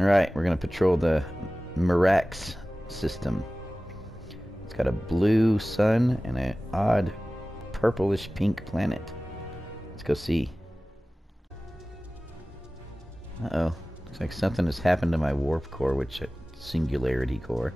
Alright, we're going to patrol the Myrax system. It's got a blue sun and an odd purplish pink planet. Let's go see. Uh-oh. Looks like something has happened to my warp core, which uh, singularity core.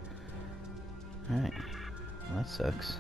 Alright. Well, that sucks.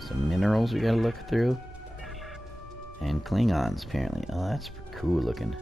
Some minerals we gotta look through. And Klingons, apparently. Oh, that's cool looking.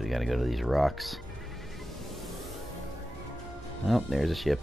We gotta go to these rocks. Oh, there's a ship.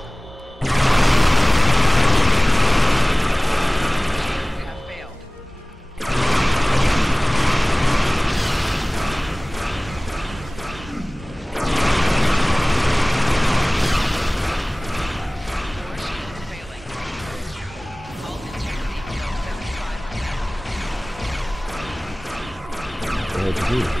75%.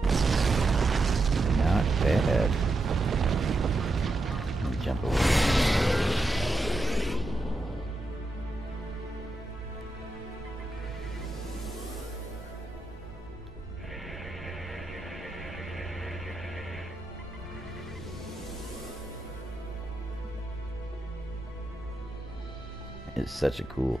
It's such a cool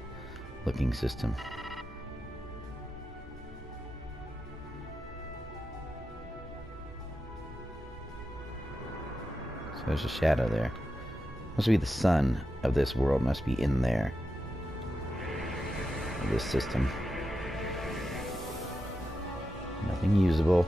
looking system. So there's a shadow there. Must be the sun of this world must be in there. This system. Nothing usable.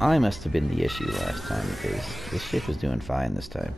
I must have been the issue last time because the ship was doing fine this time.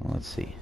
Well, let's see.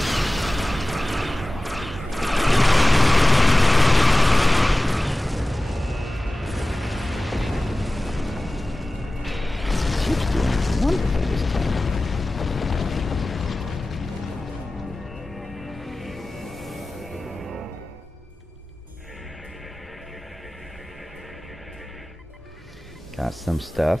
Got some stuff.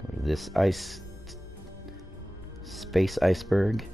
Go to this ice space iceberg.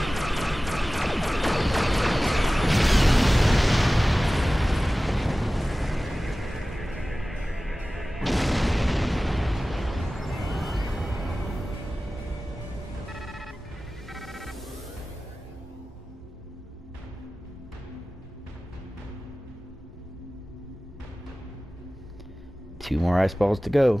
Two more ice balls to go.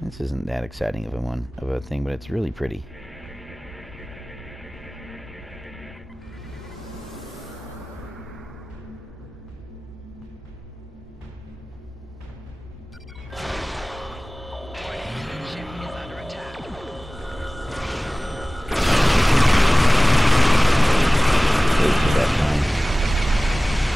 This isn't that exciting of a one of a thing, but it's really pretty.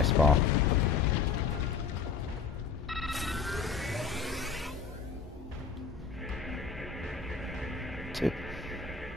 Alright, one more ice ball.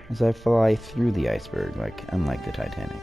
As I fly through the iceberg, like unlike the Titanic.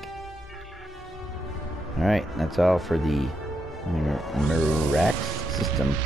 Alright, that's all for the Mir- Myrax system.